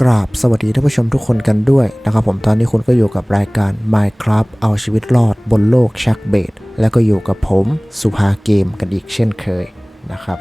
กราบสวัสดีท่านผู้ชมทุกคนกันด้วยนะครับผมตอนนี้คุณก็อยู่กับรายการ Minecraft เอาชีวิตรอดบนโลกชักเบดแล้วก็อยู่กับผมสุภาเกมกันอีกเช่นเคยนะครับ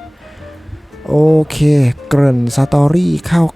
โอเค เกริ่นสตอรี่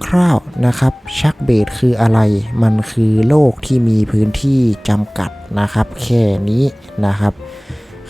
คร่าวๆนะครับชักเบดคืออะไร มันคือโลกที่มีพื้นที่จำกัดนะครับ แค่นี้นะครับ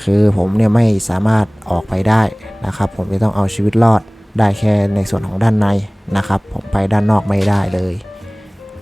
คือผมเนี่ยไม่สามารถออกไปได้นะครับ ผมจะต้องเอาชีวิตรอดได้แค่ในส่วนของด้านใน นะครับ ผมไปด้านนอกไม่ได้เลย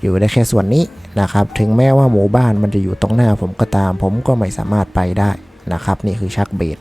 อยู่ได้แค่ส่วนนี้นะครับ ถึงแม้ว่าหมู่บ้านมันจะอยู่ตรงหน้าผมก็ตาม ผมก็ไม่สามารถไปได้นะครับ นี่คือชักเบด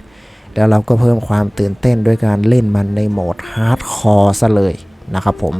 แล้วเราก็เพิ่มความตื่นเต้นด้วยการเล่นมันในโหมดฮาร์ดคอร์ซะเลยนะครับผม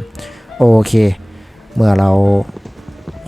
โอเค เมื่อเรา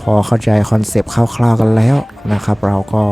พอเข้าใจคอนเซปต์คร่าวๆกันแล้วนะครับ เราก็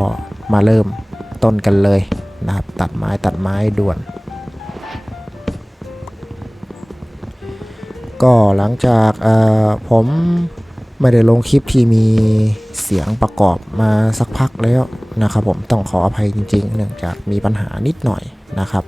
มาเริ่มต้นกันเลยนะครับ ตัดไม้ตัดไม้ด่วน ก็หลังจากเอ่อผมไม่ได้ลงคลิปที่มีเสียงประกอบมาสักพักแล้วนะครับผมต้องขออภัยจริงๆ เนื่องจากมีปัญหานิดหน่อยนะครับ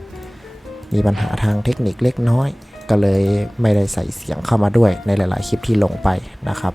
มีปัญหาทางเทคนิคเล็กน้อย ก็เลยไม่ได้ใส่เสียงเข้ามาด้วยในหลาย ๆ คลิปที่ลงไปนะครับ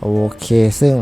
โอเคซึ่ง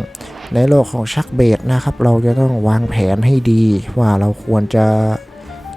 ในโลกของชักเบดนะครับ เราจะต้องวางแผนให้ดีว่าเราควรจะ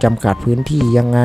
จำกัดพื้นที่ยังไง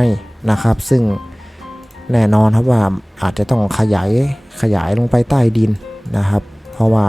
นะครับ ซึ่ง แน่นอนครับว่าอาจจะต้องขยายขยายลงไปใต้ดินนะครับ เพราะว่า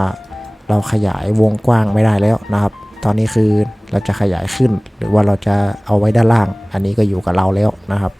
เราขยายวงกว้างไม่ได้แล้วนะครับ ตอนนี้คือเราจะขยายขึ้น หรือว่าเราจะเอาไว้ด้านล่าง อันนี้ก็อยู่กับเราแล้วนะครับ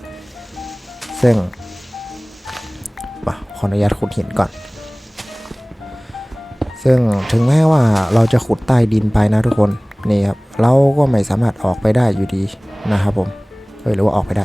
ซึ่งขออนุญาตขุดหินก่อน ซึ่งถึงแม้ว่าเราจะขุดใต้ดินไปนะทุกคนนี่ครับเราก็ไม่สามารถออกไปได้อยู่ดีนะครับผมเอ้ยหรือว่าออกไปได้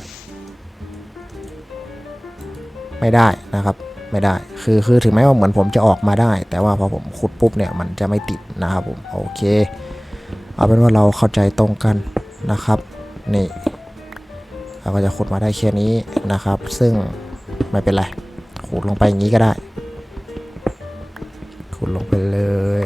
ไม่ได้นะครับไม่ได้ คือคือถึงแม้ว่าเหมือนผมจะออกมาได้ แต่ว่าพอผมขุดปุ๊บเนี่ยมันจะไม่ติดนะครับผมโอเค เอาเป็นว่าเราเข้าใจตรงกันนะครับนี่เราก็จะขุดมาได้แค่นี้นะครับ ซึ่งไม่เป็นไรขุดลงไปอย่างนี้ก็ได้ขุดลงไปเลย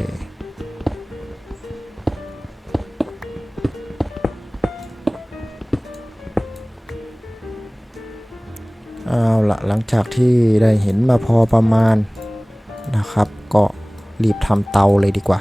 เอาละหลังจากที่ได้เห็นมาพอประมาณนะครับ ก็รีบทำเตาเลยดีกว่า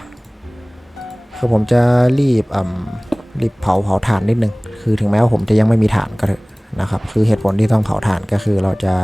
คือผมจะรีบอ่ำรีบเผาเผาถ่านนิดนึง คือถึงแม้ว่าผมจะยังไม่มีถ่านก็เถอะนะครับ คือเหตุผลที่ต้องเผาถ่านก็คือเราจะ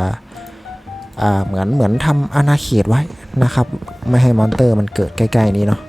อ่าเหมือนเหมือนทำอาณาเขตไว้นะครับ ไม่ให้มอนเตอร์มันเกิดใกล้ ๆ นี้เนาะ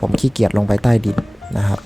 ผมขี้เกียจลงไปใต้ดินนะครับ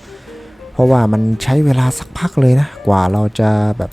เพราะว่ามันใช้เวลาสักพักเลยนะ กว่าเราจะแบบ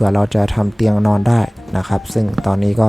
กว่าเราจะทำเตียงนอนได้นะครับ ซึ่งตอนนี้ก็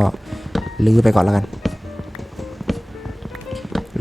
ลื้อไปก่อนแล้วกัน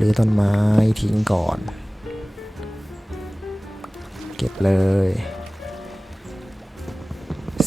ลื้อต้นไม้ทิ้งก่อน เก็บเลย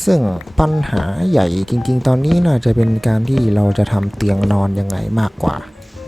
ซึ่งปัญหาใหญ่จริง ๆ ตอนนี้น่าจะเป็นการที่เราจะทำเตียงนอนยังไงมากกว่า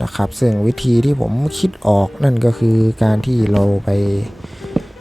นะครับ ซึ่งวิธีที่ผมคิดออกนั่นก็คือการที่เราไป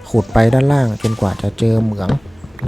ขุดไปด้านล่างจนกว่าจะเจอเหมือง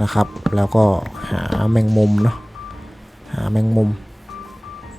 นะครับ แล้วก็หาแมงมุมเนาะหาแมงมุม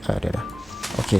เออเดี๋ยวนะโอเค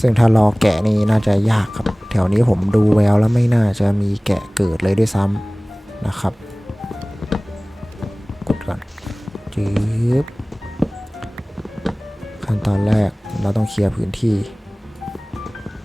ซึ่งถ้ารอแกะนี่น่าจะยากครับ แถวนี้ผมดูแววแล้วไม่น่าจะมีแกะเกิดเลยด้วยซ้ำนะครับ กดก่อนจืบขั้นตอนแรกเราต้องเคลียร์พื้นที่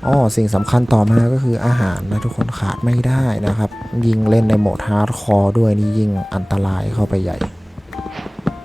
อ๋อสิ่งสำคัญต่อมาก็คืออาหารนะทุกคนขาดไม่ได้นะครับ ยิงเล่นในโหมดฮาร์ดคอร์ด้วยนี่ยิ่งอันตรายเข้าไปใหญ่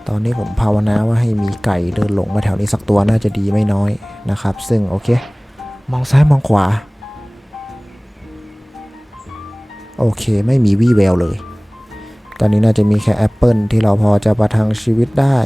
ตอนนี้ผมภาวนาว่าให้มีไก่เดินหลงมาแถวนี้สักตัวน่าจะดีไม่น้อยนะครับ ซึ่งโอเค มองซ้ายมองขวา โอเคไม่มีวี่แววเลย ตอนนี้น่าจะมีแค่แอปเปิลที่เราพอจะประทังชีวิตได้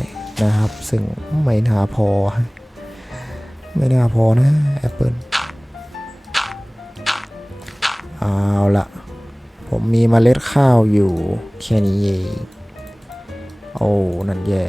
นะครับ ซึ่งไม่น่าพอ ไม่น่าพอนะแอปเปิล เอาละผมมีเมล็ดข้าวอยู่แค่นี้เองโอ้นั่นแย่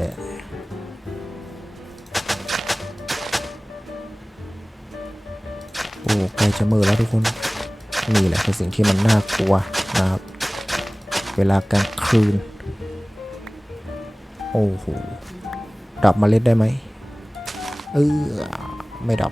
โอ้ใกล้จะมือแล้วทุกคนนี่แหละคือสิ่งที่มันน่ากลัวนะครับ เวลากลางคืน โอ้โหดับเมล็ดได้ไหมเออไม่ดับ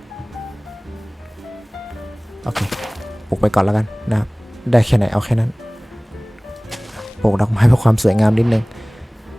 โอเค ปลูกไปก่อนแล้วกันนะครับได้แค่ไหนเอาแค่นั้นปลูกดอกไม้เพื่อความสวยงามนิดนึง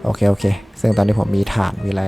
โอเคโอเค ซึ่งตอนนี้ผมมีฐานมีอะไร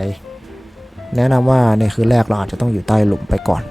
แนะนำว่าในคืนแรกเราอาจจะต้องอยู่ใต้หลุมไปก่อน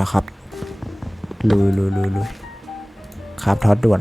นะครับลุยลุยลุยลุยครับทอดด่วน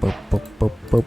ปึ๊บปึ๊บปึ๊บปึ๊บ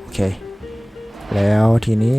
โอเค แล้วทีนี้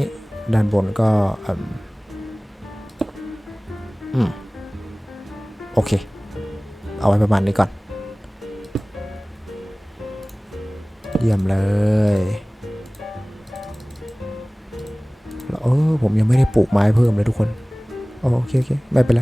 ด้านบนก็อืม โอเค เอาไว้ประมาณนี้ก่อน เยี่ยมเลยเออผมยังไม่ได้ปลูกไม้เพิ่มเลยทุกคนอ๋อโอเคโอเคไม่เป็นไร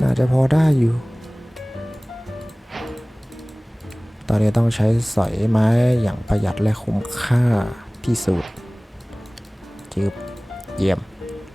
น่าจะพอได้อยู่ ตอนนี้ต้องใช้สอยไม้อย่างประหยัดและคุ้มค่าที่สุดจืบเยี่ยม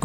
โ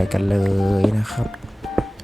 ไปกันเลยนะครับ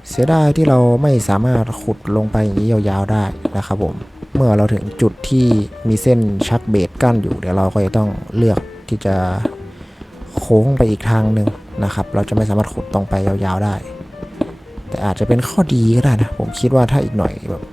เสียดายที่เราไม่สามารถขุดลงไปอย่างนี้ยาวๆได้นะครับผมเมื่อเราถึงจุดที่มีเส้นชักเบสกั้นอยู่เดี๋ยวเราก็จะต้องเลือกที่จะโค้งไปอีกทางหนึ่งนะครับ เราจะไม่สามารถขุดตรงไปยาวๆได้ แต่อาจจะเป็นข้อดีก็ได้นะผมคิดว่าถ้าอีกหน่อยแบบ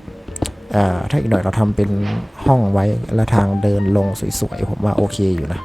ถ้าอีกหน่อยเราทำเป็นห้องไว้และทางเดินลงสวยๆผมว่าโอเคอยู่นะ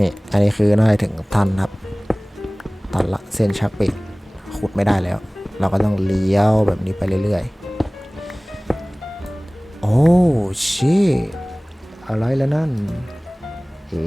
นี่อันนี้คือน่าจะถึงตันครับตันละเส้นชักเบรกขุดไม่ได้แล้ว เราก็ต้องเลี้ยวแบบนี้ไปเรื่อยๆ โอ้ชิอะไรแล้วนั่นเอ๋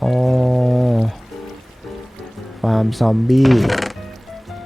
อ๋อฟาร์มซอมบี้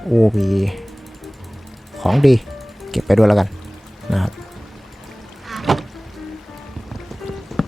โอ้มีของดี เก็บไปด้วยแล้วกัน นะครับ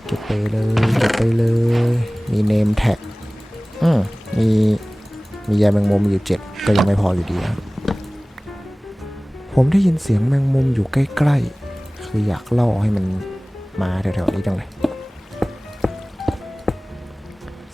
เก็บไปเลยเก็บไปเลย มีเนมแท็กอืมมีมียาแมงมุมอยู่เจ็ดก็ยังไม่พออยู่ดีนะผมได้ยินเสียงแมงมุมอยู่ใกล้ๆ คืออยากล่อให้มันมาแถวๆนี้จังเลย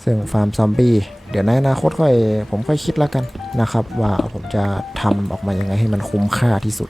ซึ่งฟาร์มซอมบี้ เดี๋ยวในอนาคตค่อยผมค่อยคิดแล้วกันนะครับ ว่าผมจะทำออกมายังไงให้มันคุ้มค่าที่สุด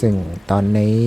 ซึ่งตอนนี้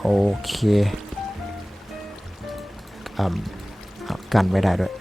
โอเคอืมกันไม่ได้ด้วย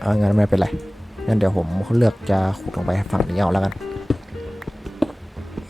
เอางั้นไม่เป็นไรงั้นเดี๋ยวผมเลือกจะขุดลงไปฝั่งนี้เอาแล้วกัน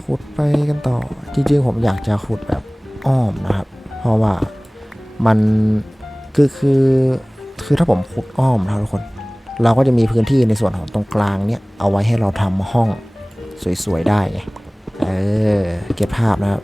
ขุดไปกันต่อ จริงๆผมอยากจะขุดแบบอ้อมนะครับ เพราะว่ามันคือคือคือถ้าผมขุดอ้อมนะทุกคน เราก็จะมีพื้นที่ในส่วนของตรงกลางเนี่ยเอาไว้ให้เราทำห้อง สวยๆได้ไงเออเก็บภาพนะครับ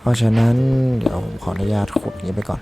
เพราะฉะนั้นเดี๋ยวผมขออนุญาตขุดนี้ไปก่อน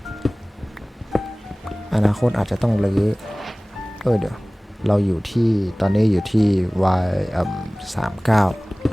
อนาคตอาจจะต้องรื้อเออเดี๋ยวเราอยู่ที่ตอนนี้อยู่ที่ y สามเก้า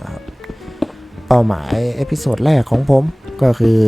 นะครับเป้าหมายเอพิโซดแรกของผมก็คือ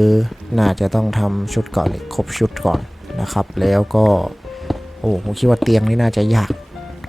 น่าจะต้องทำชุดเกาะเล็กครบชุดก่อนนะครับ แล้วก็ โอ้ผมคิดว่าเตียงนี่น่าจะยาก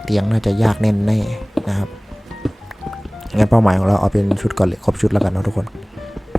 เตียงน่าจะยากแน่แน่ๆนะครับ งั้นเป้าหมายของเราเอาเป็นชุดก่อนเลยครบชุดแล้วกันนะทุกคน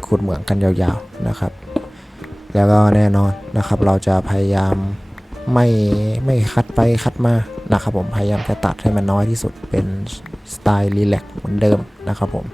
ขุดเหมืองกันยาวๆนะครับ แล้วก็แน่นอนนะครับ เราจะพยายามไม่ไม่คัดไปคัดมานะครับ ผมพยายามจะตัดให้มันน้อยที่สุดเป็นสไตล์รีแลกเหมือนเดิมนะครับผม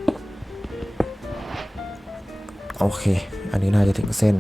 โอเค อันนี้น่าจะถึงเส้น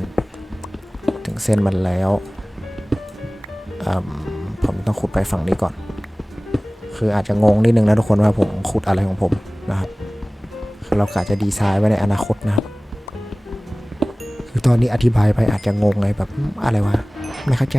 ถึงเส้นมันแล้วอืมผมต้องขุดไปฝั่งนี้ก่อน คืออาจจะงงนิดนึงนะทุกคนว่าผมขุดอะไรของผม นะครับคือเรากะจะดีไซน์ไว้ในอนาคตนะครับคือตอนนี้อธิบายไปอาจจะงงเลยแบบอืมอะไรวะไม่เข้าใจ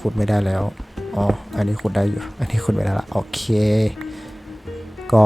ขุดไม่ได้แล้วอ๋ออันนี้ขุดได้อยู่ อันนี้ขุดไม่ได้ละโอเค ก็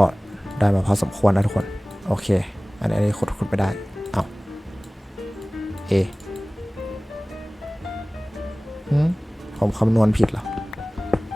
ได้มาพอสมควรนะทุกคน โอเค อันนี้อันนี้ขุดขุดไปได้ เอาเอหืมผมคำนวณผิดเหรอ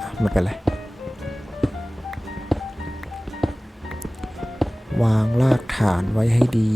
อะไม่เป็นไร วางรากฐานไว้ให้ดี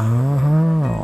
อ้าว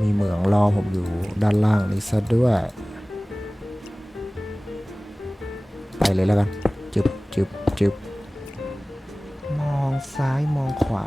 มีเหมืองรอผมอยู่ด้านล่างนี้ซะด้วย ไปเลยแล้วกัน จึบจึบจึบมองซ้ายมองขวา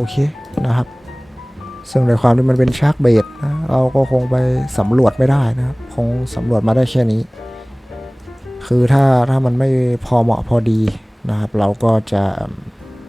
โอเคนะครับ ซึ่งในความที่มันเป็นชาร์กเบดนะเราก็คงไปสำรวจไม่ได้นะครับ คงสำรวจมาได้แค่นี้ คือถ้าถ้ามันไม่พอเหมาะพอดีนะครับ เราก็จะ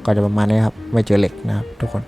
ก็จะประมาณนี้ครับ ไม่เจอเหล็กนะครับ ทุกคน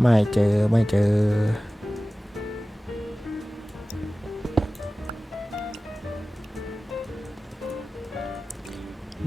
ไม่เจอไม่เจอ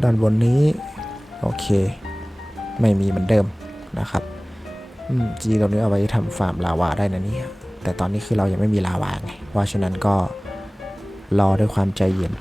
ด้านบนนี้ โอเค ไม่มีเหมือนเดิมนะครับจีตรงนี้เอาไว้ทำฟาร์มลาวาได้นะเนี่ยแต่ตอนนี้คือเรายังไม่มีลาวาไง เพราะฉะนั้นก็รอด้วยความใจเย็น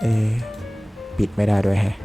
เอะปิดไม่ได้ด้วยแฮะ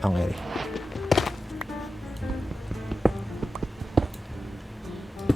เอาไงดี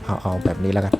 เอาเอาแบบนี้แล้วกัน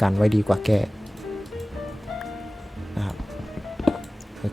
กันไว้ดีกว่าแก้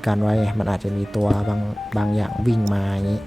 กันไว้ มันอาจจะมีตัวบางบางอย่างวิ่งมาอย่างนี้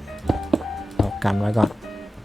เอากันไว้ก่อน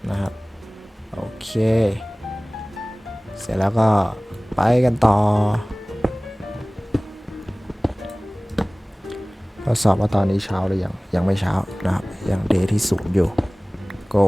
นะครับ โอเค เสร็จแล้วก็ไปกันต่อทดสอบว่าตอนนี้เช้าหรือยัง ยังไม่เช้านะครับ ยังเดย์ที่ศูนย์อยู่ go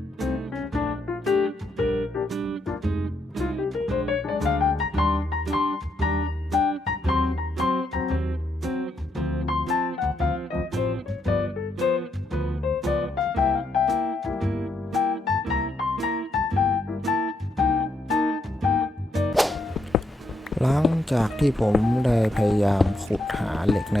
ผมได้พยายามขุดหาเหล็กใน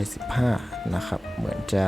Y15 นะครับ เหมือนจะ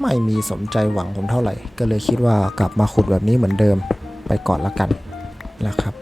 ไม่มีสมใจหวังผมเท่าไหร่ ก็เลยคิดว่ากลับมาขุดแบบนี้เหมือนเดิมไปก่อนละกันนะครับ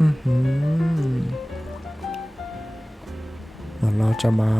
อือหือเหมือนเราจะมา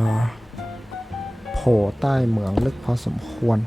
โผล่ใต้เหมืองลึกพอสมควร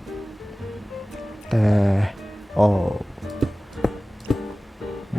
แต่ โอ้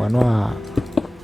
มือนว่า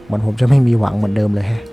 เหมือนผมจะไม่มีหวังเหมือนเดิมเลยแฮะ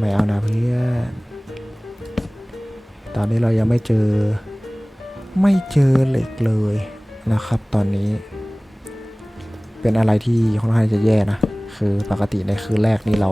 ไม่เอานะเพื่อนตอนนี้เรายังไม่เจอ ไม่เจอเหล็กเลยนะครับ ตอนนี้ เป็นอะไรที่ค่อนข้างจะแย่นะ คือปกติในคืนแรกนี่เรา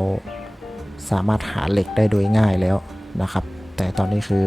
สามารถหาเหล็กได้โดยง่ายแล้วนะครับ แต่ตอนนี้คือ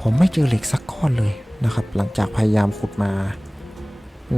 ผมไม่เจอเหล็กสักก้อนเลยนะครับ หลังจากพยายามขุดมา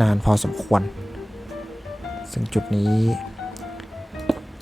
นานพอสมควร ซึ่งจุดนี้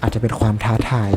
อาจจะเป็นความท้าทาย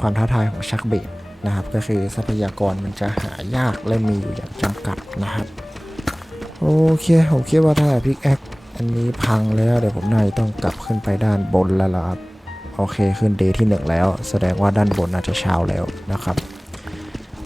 ความท้าทายของชักเบดนะครับ ก็คือทรัพยากรมันจะหายากและมีอยู่อย่างจำกัดนะครับ โอเค ผมคิดว่าถ้าพิกแอคอันนี้พังแล้ว เดี๋ยวผมน่าจะต้องกลับขึ้นไปด้านบนแล้วล่ะครับ โอเคขึ้นเดย์ที่หนึ่งแล้ว แสดงว่าด้านบนน่าจะเช้าแล้วนะครับ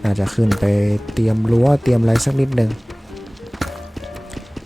น่าจะขึ้นไปเตรียมรั้วเตรียมอะไรสักนิดนึง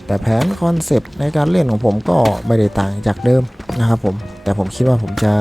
แต่แผนคอนเซปต์ในการเล่นของผมก็ไม่ได้ต่างจากเดิม นะครับผมแต่ผมคิดว่าผมจะ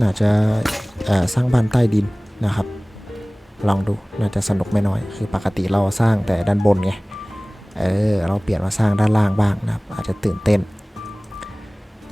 น่าจะสร้างบ้านใต้ดินนะครับ ลองดูน่าจะสนุกไม่น้อย คือปกติเราสร้างแต่ด้านบนไงเออเราเปลี่ยนมาสร้างด้านล่างบ้างนะครับ อาจจะตื่นเต้น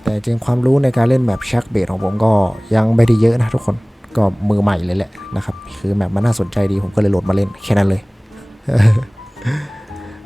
แต่จริงความรู้ในการเล่นแบบชักเบสของผมก็ยังไม่ได้เยอะนะทุกคนก็มือใหม่เลยแหละนะครับ คือแบบมันน่าสนใจดีผมก็เลยโหลดมาเล่นแค่นั้นเลย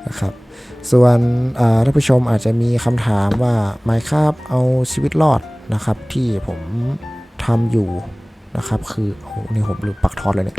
นะครับ ส่วนท่านผู้ชมอาจจะมีคำถามว่า Minecraft เอาชีวิตรอดนะครับ ที่ผมทำอยู่นะครับ คือโอ้โหนี่ผมลืมปักทอดเลยเนี่ย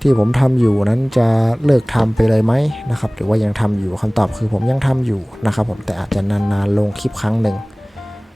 ที่ผมทำอยู่นั้นจะเลิกทำไปเลยไหมนะครับ หรือว่ายังทำอยู่คำตอบคือผมยังทำอยู่นะครับ ผมแต่อาจจะนานๆลงคลิปครั้งหนึ่ง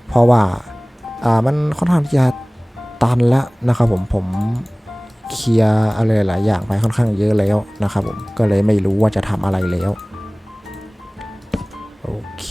เพราะว่ามันค่อนข้างจะตันแล้วนะครับผมผมเคลียร์อะไรหลายอย่างไปค่อนข้างเยอะแล้วนะครับผมก็เลยไม่รู้ว่าจะทำอะไรแล้ว โอเค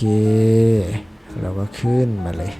เราก็ขึ้นมาเลย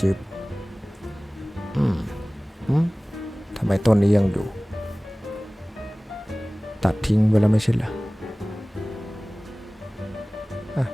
จึบอืมอืมทำไมต้นนี้ยังอยู่ ตัดทิ้งไปแล้วไม่ใช่เหรออะ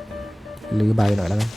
ลื้อใบหน่อยแล้วกัน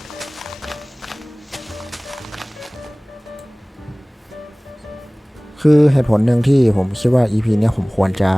คือเหตุผลหนึ่งที่ผมคิดว่า EP เนี้ยผมควรจะ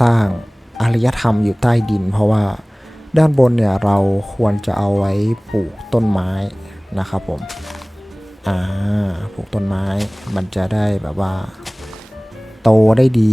สร้างอารยธรรมอยู่ใต้ดิน เพราะว่าด้านบนเนี่ยเราควรจะเอาไว้ปลูกต้นไม้นะครับผม อ่า ปลูกต้นไม้ มันจะได้แบบว่า โตได้ดี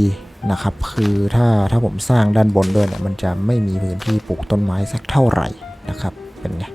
นะครับ คือถ้าถ้าผมสร้างด้านบนด้วยเนี่ยมันจะไม่มีพื้นที่ปลูกต้นไม้สักเท่าไหร่นะครับ เป็นไง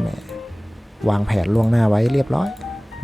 แหมวางแผนล่วงหน้าไว้เรียบร้อย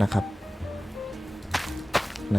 นะครับใน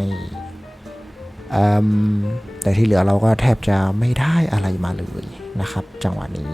แต่ที่เหลือเราก็แทบจะไม่ได้อะไรมาเลยนะครับ จังหวะนี้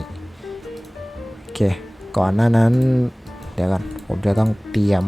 โอเค ก่อนหน้านั้น เดี๋ยวก่อนผมจะต้องเตรียม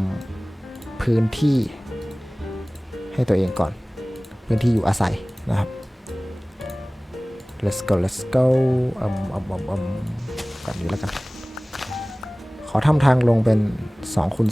พื้นที่ให้ตัวเองก่อน พื้นที่อยู่อาศัยนะครับ let's go let's go อืมอืมอืมอืมก่อนนี้แล้วกัน ขอทำทางลงเป็น2คูณ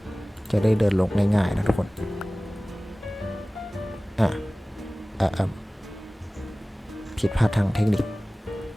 2จะได้เดินลงง่ายๆนะทุกคน อะ อ่อผิดพลาดทางเทคนิค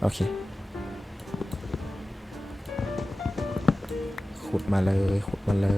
โอเค ขุดมาเลย ขุดมาเล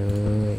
ย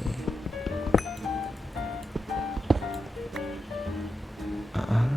อ้าว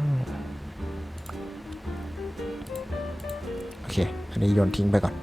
โอเค อันนี้โยนทิ้งไปก่อน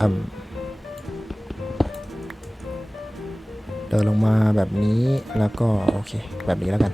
อืม เดินลงมาแบบนี้แล้วก็โอเค แบบนี้แล้วกัน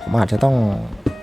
ผมอาจจะต้อง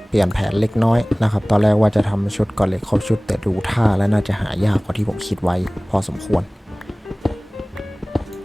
เปลี่ยนแผนเล็กน้อยนะครับ ตอนแรกว่าจะทำชุดก่อนเล็กครบชุด แต่ดูท่าแล้วน่าจะหายากกว่าที่ผมคิดไว้พอสมควร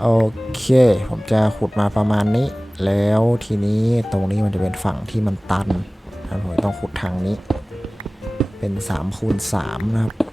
โอเค ผมจะขุดมาประมาณนี้ แล้วทีนี้ตรงนี้มันจะเป็นฝั่งที่มันตันผมต้องขุดทางนี้เป็น3คูณ3นะครับ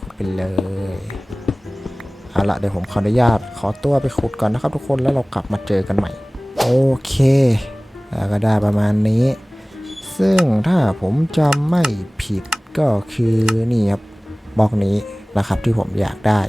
ขุดไปเลยเอาละเดี๋ยวผมขออนุญาตขอตัวไปขุดก่อนนะครับทุกคนแล้วเรากลับมาเจอกันใหม่ โอเคก็ได้ประมาณนี้ ซึ่งถ้าผมจำไม่ผิดก็คือนี่ครับบล็อกนี้นะครับที่ผมอยากได้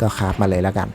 ก็คาฟมาเลยแล้วกัน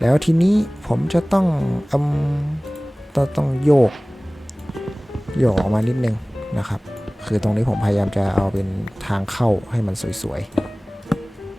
แล้วทีนี้ผมจะต้องอืมต้องต้องโยกโยกออกมานิดนึงนะครับ คือตรงนี้ผมพยายามจะเอาเป็นทางเข้าให้มันสวย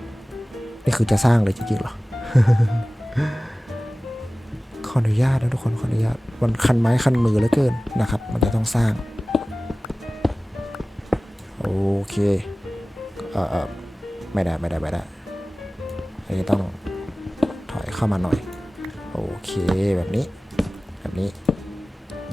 ๆ นี่คือจะสร้างเลยจริงๆหรอ ขออนุญาตนะทุกคนขออนุญาตมันคันไม้คันมือเหลือเกินนะครับ มันจะต้องสร้าง โอเค เออเออไม่ได้ไม่ได้ไม่ได้อันนี้ต้องถอยเข้ามาหน่อย โอเคแบบนี้ แบบนี้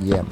เยี่ยม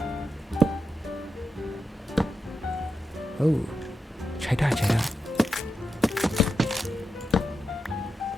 โอ้ใช้ได้ใช้ได้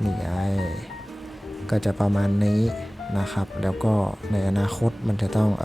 นี่ไงก็จะประมาณนี้นะครับ แล้วก็ในอนาคตมันจะต้องอ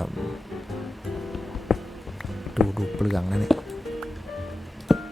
ดูดูเปลืองนะเนี่ย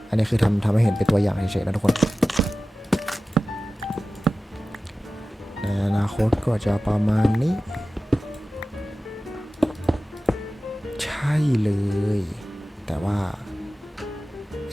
อันนี้คือทำทำให้เห็นเป็นตัวอย่างเฉยๆนะทุกคน ในอนาคตก็จะประมาณนี้ ใช่เลย แต่ว่า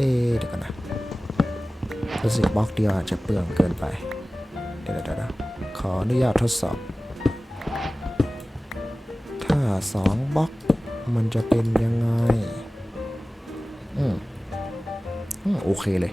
เอเดี๋ยวกันนะรู้สึกบล็อกเดียวอาจจะเปลืองเกินไปเดี๋ยวเดี๋ยวเดี๋ยวขออนุญาตทดสอบ ถ้าสองบล็อกมันจะเป็นยังไง อืมอืมโอเคเลย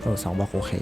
เออสองบล็อกโอเค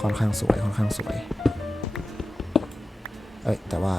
ค่อนข้างสวย ค่อนข้างสวย เอ้ย แต่ว่า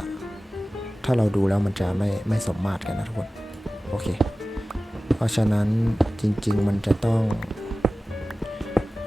ถ้าเราดูแล้วมันจะไม่ไม่สมมาตรกันนะทุกคน โอเค เพราะฉะนั้นจริง ๆ มันจะต้อง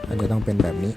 มันจะต้องเป็นแบบนี้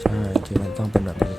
ใช่จริงมันต้องเป็นแบบนี้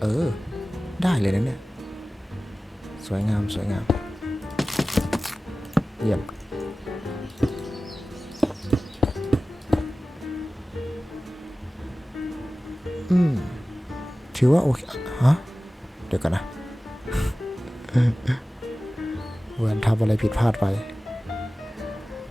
เออ ได้เลยนะเนี่ย สวยงามสวยงามเยี่ยมอืมถือว่าโอเคฮะาดไป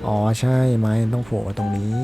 อ๋อใช่ไม้ต้องโผล่ตรงนี้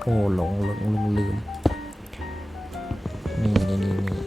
โอ้หลงหลงลืมลืมนี่นี่นี่นี่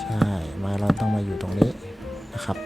ใช่ไม้เราต้องมาอยู่ตรงนี้นะครับ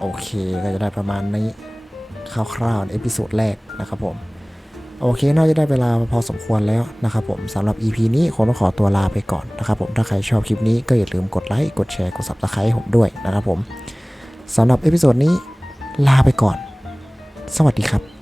โอเคก็จะได้ประมาณนี้คร่าวๆในเอพิโซดแรกนะครับผม โอเค น่าจะได้เวลาพอสมควรแล้วนะครับผมสำหรับ EP นี้คงต้องขอตัวลาไปก่อนนะครับผมถ้าใครชอบคลิปนี้ก็อย่าลืมกดไลค์กดแชร์กด Subscribe ให้ผมด้วยนะครับผมสำหรับเอพิโซดนี้ลาไปก่อน สวัสดีครับ